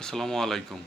আসসালামু আলাইকুম।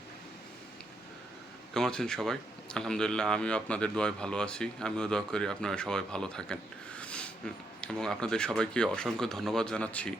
কেমন আছেন সবাই? আলহামদুলিল্লাহ, আমিও আপনাদের দোয়ায় ভালো আছি। আমিও দোয়া করি আপনারা সবাই ভালো থাকেন। এবং আপনাদের সবাইকে অসংখ্য ধন্যবাদ জানাচ্ছি।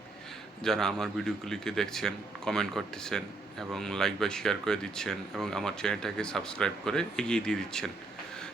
যারা আমার ভিডিওগুলিকে দেখছেন কমেন্ট করতেছেন এবং লাইক বা শেয়ার করে দিচ্ছেন এবং আমার চ্যানেলটাকে সাবস্ক্রাইব করে এগিয়ে দিয়ে দিচ্ছেন,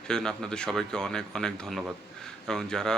সেজন্য আপনাদের সবাইকে অনেক অনেক ধন্যবাদ। এবং যারা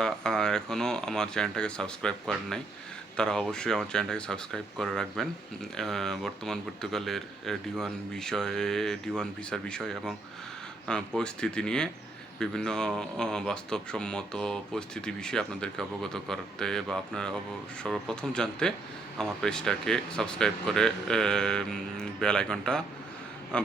এখনও আমার চ্যানেলটাকে সাবস্ক্রাইব করেন নাই তারা অবশ্যই আমার চ্যানেলটাকে সাবস্ক্রাইব করে রাখবেন। বর্তমান পর্তুগালের ডিওয়ান বিষয়ে ডিওয়ান ভিসার বিষয় এবং পরিস্থিতি নিয়ে বিভিন্ন বাস্তবসম্মত পরিস্থিতি বিষয়ে আপনাদেরকে অবগত করতে বা আপনারা সর্বপ্রথম জানতে আমার পেজটাকে সাবস্ক্রাইব করে বেল আইকনটা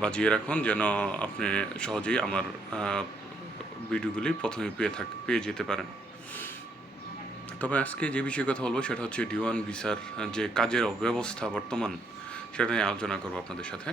বাজিয়ে রাখুন যেন আপনি সহজেই আমার ভিডিওগুলি প্রথমে পেয়ে থাক, পেয়ে যেতে পারেন। তবে আজকে যে বিষয়ে কথা বলব সেটা হচ্ছে ডিওয়ান ভিসার যে কাজের অব্যবস্থা বর্তমান, সেটা নিয়ে আলোচনা করব আপনাদের সাথে।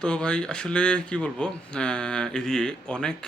তো ভাই, আসলে কি বলব এদিকে অনেক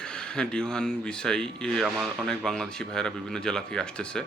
ডিওয়ান ভিসাই আমার অনেক বাংলাদেশি ভাইয়েরা বিভিন্ন জেলা থেকে আসতেছে,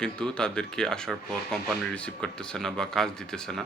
কিন্তু তাদেরকে আসার পর কোম্পানি রিসিভ করতেছে না বা কাজ দিতেছে না।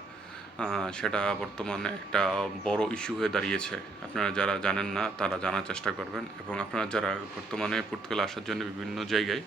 সেটা বর্তমানে একটা বড় ইস্যু হয়ে দাঁড়িয়েছে। আপনারা যারা জানেন না, তারা জানার চেষ্টা করবেন। এবং আপনারা যারা বর্তমানে পর্তুগালে আসার জন্য বিভিন্ন জায়গায়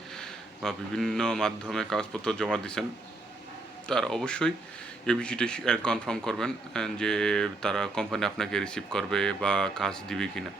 বা বিভিন্ন মাধ্যমে কাগজপত্র জমা দিয়েছেন তারা অবশ্যই এই বিষয়টি কনফার্ম করবেন যে তারা কোম্পানি আপনাকে রিসিভ করবে বা কাজ দিবে কি না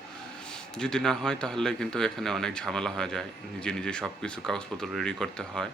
যদি না হয়, তাহলে কিন্তু এখানে অনেক ঝামেলা হয়ে যায়। নিজে নিজে সব কিছু কাগজপত্র রেডি করতে হয়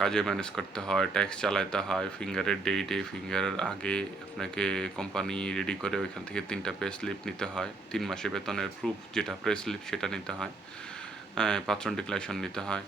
কাজে ম্যানেজ করতে হয় ট্যাক্স চালাতে হয় ফিঙ্গারের ডেটে ফিঙ্গারের আগে আপনাকে কোম্পানি রেডি করে ওইখান থেকে তিনটা পে স্লিপ নিতে হয়। তিন মাসের বেতনের প্রুফ যেটা প্রে স্লিপ সেটা নিতে হয়। পাত্রন ডিক্লারেশন নিতে হয়।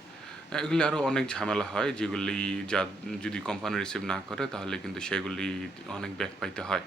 এগুলি আরও অনেক ঝামেলা হয় যেগুলি যা যদি কোম্পানি রিসিভ না করে তাহলে কিন্তু সেগুলি অনেক ব্যাক পাইতে হয়।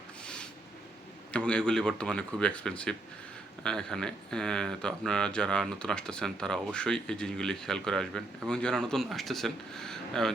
এবং এগুলি বর্তমানে খুবই এক্সপেন্সিভ এখানে তো আপনারা যারা নতুন আসতেছেন, তারা অবশ্যই এই জিনিসগুলি খেয়াল করে আসবেন। এবং যারা নতুন আসতেছেন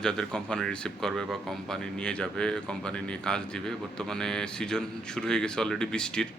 যাদের কোম্পানি রিসিভ করবে বা কোম্পানি নিয়ে যাবে কোম্পানি নিয়ে কাজ দিবে, বর্তমানে সিজন শুরু হয়ে গেছে অলরেডি বৃষ্টির,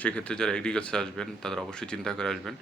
সেক্ষেত্রে যারা এগ্রিকালচার আসবেন, তাদের অবশ্যই চিন্তা করে আসবেন।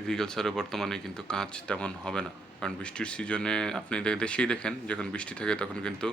এগ্রিকালচারে বর্তমানে কিন্তু কাজ তেমন হবে না। কারণ বৃষ্টির সিজনে আপনি দেশেই দেখেন, যখন বৃষ্টি থাকে তখন কিন্তু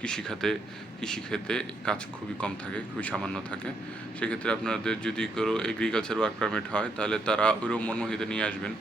কৃষিখাতে কৃষিক্ষেত্রে কাজ খুবই কম থাকে, খুবই সামান্য থাকে। সেক্ষেত্রে আপনাদের যদি কোনো এগ্রিকালচার ওয়ার্ক পারমিট হয়, তাহলে তারা ওইরকম মনমোহিত নিয়ে আসবেন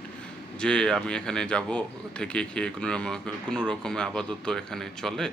যে, আমি এখানে যাব, থেকে খেয়ে কোনো কোনো রকমে আপাতত এখানে চলে।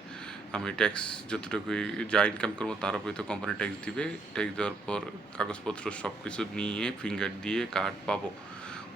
আমি ট্যাক্স যতটুকুই, যা ইনকাম করব, তার উপরে তো কোম্পানি ট্যাক্স দিবে। ট্যাক্স দেওয়ার পর কাগজপত্র সব কিছু নিয়ে ফিঙ্গার দিয়ে কার্ড পাবো।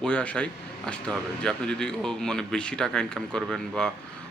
ওই আশায় আসতে হবে যে আপনি যদি ও মানে বেশি টাকা ইনকাম করবেন বা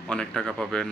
অনেক টাকা পাবেন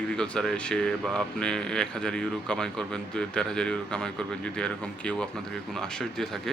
এগ্রিকালচারে এসে বা আপনি এক হাজার ইউরো কামাই করবেন দেড় হাজার ইউরো কামাই করবেন, যদি এরকম কেউ আপনাদেরকে কোনো আশ্বাস দিয়ে থাকে,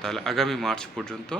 তাহলে আগামী মার্চ পর্যন্ত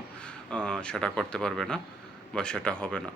সেটা করতে পারবে না বা সেটা হবে না।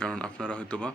কারণ আপনারা হয়তো বা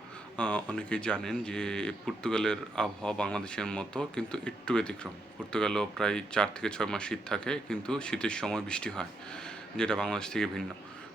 অনেকেই জানেন যে পর্তুগালের আবহাওয়া বাংলাদেশের মতো কিন্তু একটু ব্যতিক্রম। পর্তুগালেও প্রায় চার থেকে ছয় মাস শীত থাকে, কিন্তু শীতের সময় বৃষ্টি হয়। যেটা বাংলাদেশ থেকে ভিন্ন।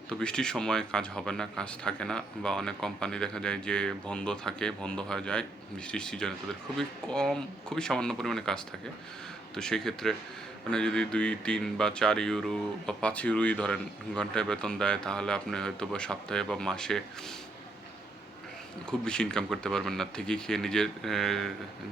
তো বৃষ্টির সময় কাজ হবে না, কাজ থাকে না বা অনেক কোম্পানি দেখা যায় যে বন্ধ থাকে, বন্ধ হয়ে যায়, বৃষ্টির সিজনে তাদের খুবই কম, খুবই সামান্য পরিমাণে কাজ থাকে। তো সেই ক্ষেত্রে মানে যদি দুই, তিন বা চার ইউরো বা পাঁচ ইউরোই ধরেন ঘন্টায় বেতন দেয়, তাহলে আপনি হয়তো বা সপ্তাহে বা মাসে খুব বেশি ইনকাম করতে পারবেন না থেকে খেয়ে নিজের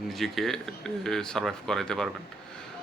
নিজেকে সার্ভাইভ করাইতে পারবেন।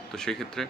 তো সেই ক্ষেত্রে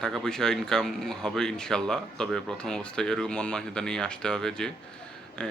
টাকা পয়সা ইনকাম হবে ইনশাল্লাহ তবে প্রথম অবস্থায় এরকম মন মানসিকতা নিয়ে আসতে হবে যে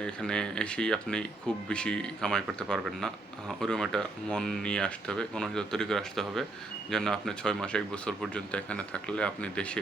এখানে এসেই আপনি খুব বেশি কামাই করতে পারবেন না। আহ, ওরকম একটা মন নিয়ে আসতে হবে মনোহিত তৈরি করে আসতে হবে যেন আপনি ছয় মাস এক বছর পর্যন্ত এখানে থাকলে আপনি দেশে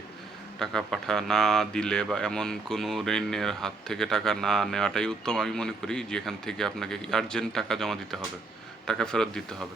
টাকা পাঠা না দিলে বা এমন কোনো ঋণের হাত থেকে টাকা না নেওয়াটাই উত্তম আমি মনে করি যেখান থেকে আপনাকে আর্জেন্ট টাকা জমা দিতে হবে টাকা ফেরত দিতে হবে।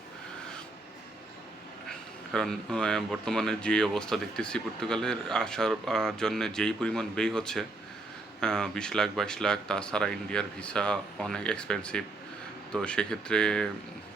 কারণ বর্তমানে যে অবস্থা দেখতেছি পর্তুগালের, আসার জন্য যেই পরিমাণ ব্যয় হচ্ছে বিশ লাখ, বাইশ লাখ, তাছাড়া ইন্ডিয়ার ভিসা অনেক এক্সপেন্সিভ তো সেক্ষেত্রে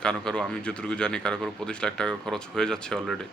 কারও কারও, আমি যতটুকু জানি, কারও কারও পঁচিশ লাখ টাকা খরচ হয়ে যাচ্ছে অলরেডি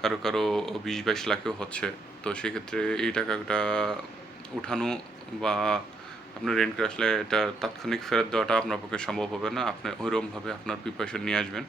কারও কারও বিশ, বাইশ লাখেও হচ্ছে। তো সেক্ষেত্রে এই টাকাটা উঠানো বা আপনি রেন্ট আসলে এটা তাৎক্ষণিক ফেরত দেওয়াটা আপনার পক্ষে সম্ভব হবে না। আপনি ওইরকমভাবে আপনার প্রিপারেশন নিয়ে আসবেন।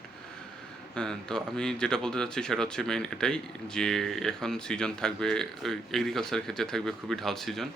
হ্যাঁ, তো আমি যেটা বলতে চাচ্ছি সেটা হচ্ছে মেইন এটাই যে এখন সিজন থাকবে এগ্রিকালচারের ক্ষেত্রে থাকবে খুবই ঢাল সিজন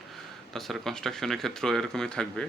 তাছাড়া কনস্ট্রাকশনের ক্ষেত্রেও এরকমই থাকবে।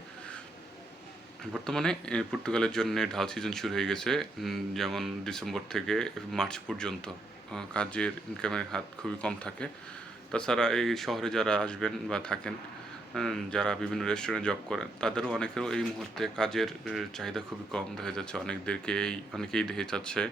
বর্তমানে পর্তুগালের জন্য ঢাল সিজন শুরু হয়ে গেছে যেমন ডিসেম্বর থেকে মার্চ পর্যন্ত কাজের ইনকামের হাত খুবই কম থাকে। তাছাড়া এই শহরে যারা আসবেন বা থাকেন যারা বিভিন্ন রেস্টুরেন্টে জব করেন, তাদেরও অনেকেরও এই মুহূর্তে কাজের চাহিদা খুবই কম। দেখা যাচ্ছে অনেকদেরকে এই, অনেকেই দেখে যাচ্ছে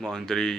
বা অনেকদের এই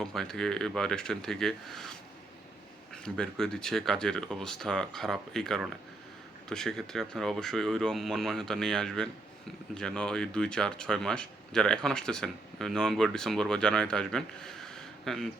কোম্পানি থেকে বা রেস্টুরেন্ট থেকে বের করে দিচ্ছে, কাজের অবস্থা খারাপ এই কারণে। তো সেক্ষেত্রে আপনারা অবশ্যই ওইরকম মনমানসিকতা নিয়ে আসবেন, যেন এই দুই, চার, ছয় মাস, যারা এখন আসতেছেন, নভেম্বর, ডিসেম্বর বা জানুয়ারিতে আসবেন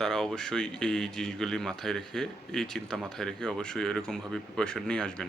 তারা অবশ্যই এই জিনিসগুলি মাথায় রেখে, এই চিন্তা মাথায় রেখে অবশ্যই এরকমভাবে প্রিপারেশন নিয়ে আসবেন।